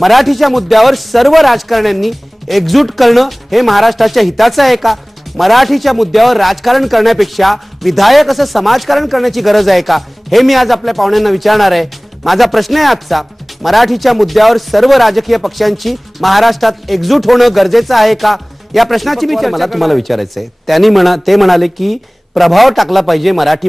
मराठीच्या मुद्द्यावर सर्व राजकारण्यांनी एकजूट करणं हे महाराष्ट्राच्या हिताचं आहे का? मराठीच्या मुद्द्यावर राजकारण करण्यापेक्षा विधायक असं समाजकारण करण्याची गरज आहे का? हे मी आज आपल्या पाहुण्यांना विचारणार आहे. माझा प्रश्न आहे आजचा. मराठीच्या मुद्द्यावर सर्व राजकीय पक्षांची महाराष्ट्रात एकजूट होणं गरजेचं आहे का? या प्रश्नाची मी मला तुम्हाला विचारायचं आहे त्यांनी म्हणा ते म्हणाले की प्रभाव टाकला पाहिजे मराठी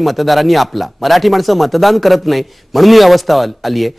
मतदारांनी आपला. मराठी माणसं मतदान करत नाही म्हणून ही अवस्था आल- आली आहे.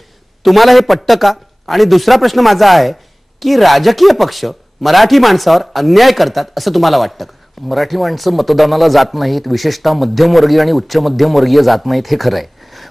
तुम्हाला हे पटतं का? आणि दुसरा प्रश्न माझा आहे की राजकीय पक्ष मराठी माणसावर अन्याय करतात असं तुम्हाला वाटतं का? मराठी माणसं मतदानाला जात नाहीत विशेषतः मध्यमवर्गीय आणि उच्च मध्यमवर्गीय जात नाहीत हे खरं आहे.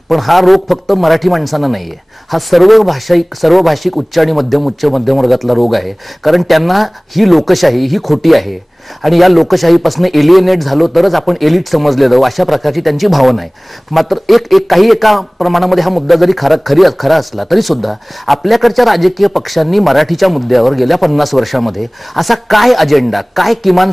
पण हा रोग फक्त मराठी माणसांना नाही आहे हा सर्व भाषिक सर्व भाषिक उच्च आणि मध्यम उच्च मध्यमवर्गातला रोग आहे. कारण त्यांना ही लोकशाही ही खोटी आहे. आणि या लोकशाहीपासून एलिएनेट झालो तरच आपण एलिट समजले जाऊ अशा प्रकारची त्यांची भावना आहे. मात्र एक एक काही एका प्रमाणामध्ये हा मुद्दा जरी खरा खरी खरा असला तरी सुद्धा आपल्याकडच्या राजकीय पक्षांनी मराठीच्या मुद्द्यावर गेल्या पन्नास वर्षामध्ये असा काय अजेंडा काय किमान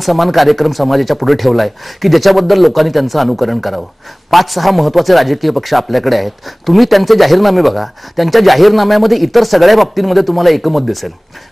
समान कार्यक्रम समाजाच्या पुढे ठेवलाय की ज्याच्याबद्दल लोकांनी त्यांचं अनुकरण करावं? पाच सहा महत्त्वाचे राजकीय पक्ष आपल्याकडे आहेत. तुम्ही त्यांचे जाहीरनामे बघा. त्यांच्या जाहीरनाम्यामध्ये इतर सगळ्या बाबतींमध्ये तुम्हाला एकमत दिसेल.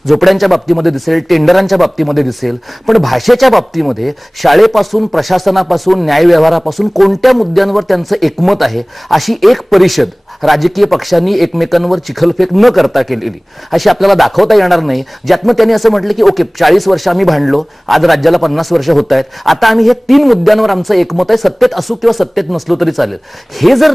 झोपड्यांच्या बाबतीमध्ये दिसेल टेंडरांच्या बाबतीमध्ये दिसेल. पण भाषे शिक्षेच्या बाबतीमध्ये शाळेपासून प्रशासनापासून न्यायव्यवहारापासून कोणत्या मुद्द्यांवर त्यांचं एकमत आहे अशी एक परिषद राजकीय पक्षांनी एकमेकांवर चिखलफेक न करता केलेली. अशी आपल्याला दाखवता येणार नाही. ज्यातनं त्यांनी असं म्हटलं की ओके चाळीस वर्ष आम्ही भांडलो. आज राज्याला पन्नास वर्ष होत आहेत आता आम्ही हे तीन मुद्द्यांवर आमचं एकमत आहे. सत्तेत असू किंवा सत्तेत नसलो तरी चालेल. हे जर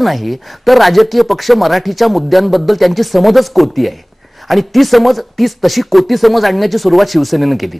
नाही तर राजकीय पक्ष मराठीच्या मुद्द्यांबद्दल त्यांची समजच कोती आहे. आणि ती समज ती तशी कोती समज आणण्याची सुरुवात शिवसेनेनं केली.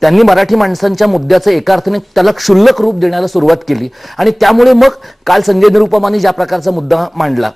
त्यांनी मराठी माणसांच्या मुद्द्याचं एका अर्थाने त्याला क्षुल्लक रूप देण्याला सुरुवात केली. आणि त्यामुळे मग काल संजय निरुपमाने ज्या प्रकारचा मुद्दा मांडला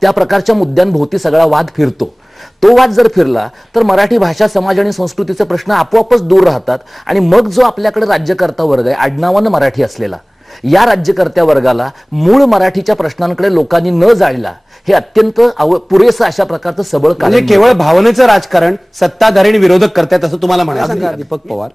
त्या प्रकारच्या मुद्द्यांभोवती सगळा वाद फिरतो. तो वाद जर फिरला तर मराठी भाषा समाज आणि संस्कृतीचे प्रश्न आपोआपच दूर राहतात आणि मग जो आपल्याकडे राज्यकर्ता वर्ग आहे आडनावानं मराठी असलेला या राज्यकर्त्या वर्गाला मूळ मराठीच्या प्रश्नांकडे लोकांनी न जाळला हे अत्यंत आव- पुरेसं अशा प्रकारचं सबळ म्हणजे कारण केवळ भावनेचं राजकारण सत्ताधारी आणि विरोधक करतायत असं तुम्हाला म्हणायचं दीपक पवार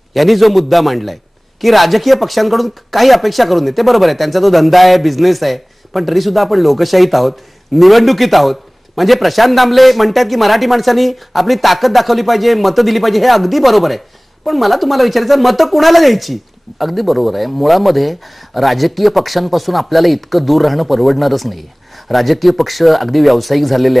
यांनी जो मुद्दा मांडलाय की राजकीय पक्षांकडून काही अपेक्षा करून नये ते बरोबर आहे. त्यांचा तो धंदा आहे बिझनेस आहे. पण तरी सुद्धा आपण लोकशाहीत आहोत निवडणुकीत आहोत. म्हणजे प्रशांत दामले म्हणतात की मराठी माणसांनी आपली ताकद दाखवली पाहिजे मतं दिली पाहिजे हे अगदी बरोबर आहे. पण मला तुम्हाला विचारायचं मतं कुणाला द्यायची? अगदी बरोबर आहे. मुळामध्ये राजकीय पक्षांपासून आपल्याला इतकं दूर राहणं परवडणारच नाही राजकीय पक्ष अगदी व्यावसायिक झालेले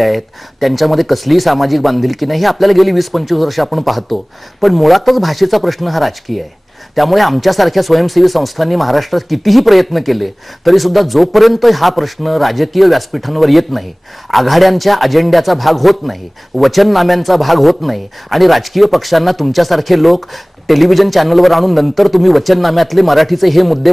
आहेत. त्यांच्यामध्ये कसलीही सामाजिक बांधिलकी नाही. हे आपल्याला गेली वीस पंचवीस वर्ष आपण पाहतो. पण मुळातच भाषेचा प्रश्न हा राजकीय आहे. त्यामुळे आमच्यासारख्या स्वयंसेवी संस्थांनी महाराष्ट्रात कितीही प्रयत्न केले तरी सुद्धा जोपर्यंत हा प्रश्न राजकीय व्यासपीठांवर येत नाही आघाड्यांच्या अजेंड्याचा भाग होत नाही वचननाम्यांचा भाग होत नाही आणि राजकीय पक्षांना तुमच्यासारखे लोक टेलिव्हिजन चॅनलवर आणून नंतर तुम्ही वचननाम्यातले मराठीचे हे मुद्दे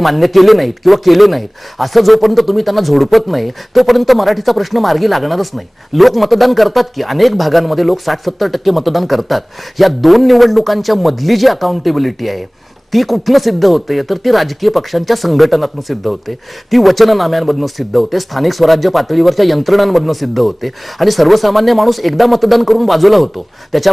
मान्य केले नाहीत किंवा केले नाहीत असं जोपर्यंत तुम्ही त्यांना झोडपत नाही तोपर्यंत मराठीचा प्रश्न मार्गी लागणारच नाही. लोक मतदान करतात की अनेक भागांमध्ये लोक साठ सत्तर टक्के मतदान करतात. या दोन निवडणुकांच्या मधली जी अकाउंटेबिलिटी आहे ती कुठनं सिद्ध होते? तर ती राजकीय पक्षांच्या संघटनातून सिद्ध होते. ती वचननाम्यांमधनं सिद्ध होते. स्थानिक स्वराज्य पातळीवरच्या यंत्रणांमधनं सिद्ध होते. आणि सर्वसामान्य माणूस एकदा मतदान करून बाजूला होतो. त्याच्या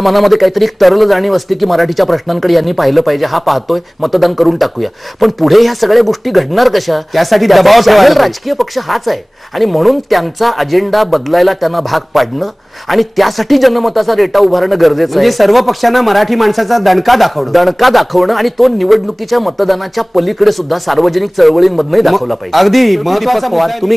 मनामध्ये काहीतरी एक तरल जाणीव असते की मराठीच्या प्रश्नांकडे यांनी पाहिलं पाहिजे. हा पाहतोय मतदान करून टाकूया. पण पुढे ह्या सगळ्या गोष्टी घडणार कशा? त्यासाठी. राजकीय पक्ष हाच आहे. आणि म्हणून त्यांचा अजेंडा बदलायला त्यांना भाग पाडणं आणि त्यासाठी जनमताचा रेटा उभारणं गरजेचं म्हणजे आहे. सर्व पक्षांना मराठी माणसाचा दणका दाखवणं. दणका दाखवणं आणि तो निवडणुकीच्या मतदानाच्या पलीकडे सुद्धा सार्वजनिक चळवळींमधनंही दाखवला पाहिजे. अगदी महत्त्वाचा पवार तुम्ही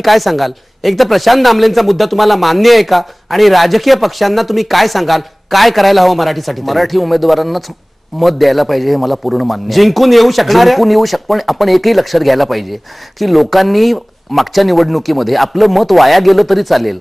काय सांगाल? एक तर प्रशांत दामलेंचा मुद्दा तुम्हाला मान्य आहे का? आणि राजकीय पक्षांना तुम्ही काय सांगाल? काय करायला हवं मराठीसाठी? मराठी उमेदवारांनाच मत द्यायला पाहिजे हे मला पूर्ण मान्य. जिंकून येऊ शकणार जिंकून येऊ शक पण आपण एकही लक्षात घ्यायला पाहिजे की लोकांनी मागच्या निवडणुकीमध्ये आपलं मत वाया गेलं तरी चालेल.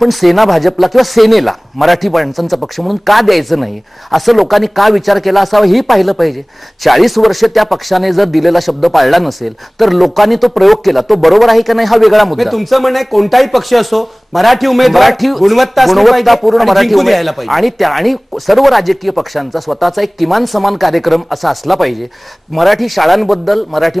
पण सेना भाजपला किंवा सेनेला मराठी माणसांचा पक्ष म्हणून का द्यायचं नाही? असं लोकांनी का विचार केला असावा हेही पाहिलं पाहिजे. चाळीस वर्ष त्या पक्षाने जर दिलेला शब्द पाळला नसेल तर लोकांनी तो प्रयोग केला. तो बरोबर आहे का नाही हा वेगळा मुद्दा. तुमचं म्हणणं आहे कोणताही पक्ष असो मराठी उमेदवार मराठी गुणवत्ता गुणवत्तापूर्ण मराठी आणि त्या आणि सर्व राजकीय पक्षांचा स्वतःचा एक किमान समान कार्यक्रम असा असला पाहिजे. मराठी शाळांबद्दल मराठी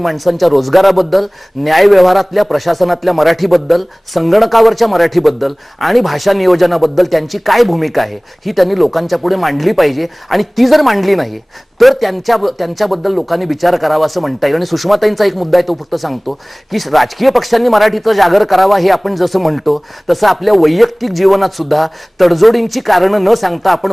माणसांच्या रोजगाराबद्दल न्याय व्यवहारातल्या प्रशासनातल्या मराठीबद्दल संगणकावरच्या मराठीबद्दल आणि भाषा नियोजनाबद्दल त्यांची काय भूमिका आहे ही त्यांनी लोकांच्या पुढे मांडली पाहिजे. आणि ती जर मांडली नाही तर त्यांच्या त्यांच्याबद्दल लोकांनी विचार करावा असं म्हणता येईल. आणि सुषमाताईंचा एक मुद्दा आहे तो फक्त सांगतो की राजकीय पक्षांनी मराठीचा जागर करावा हे आपण जसं म्हणतो तसं आपल्या वैयक्तिक जीवनात सुद्धा तडजोडींची कारणं न सांगता आपण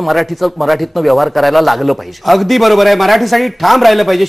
मराठीचं मराठीतनं व्यवहार करायला लागलं पाहिजे. अगदी बरोबर आहे. मराठीसाठी ठाम राहिलं पाहिजे.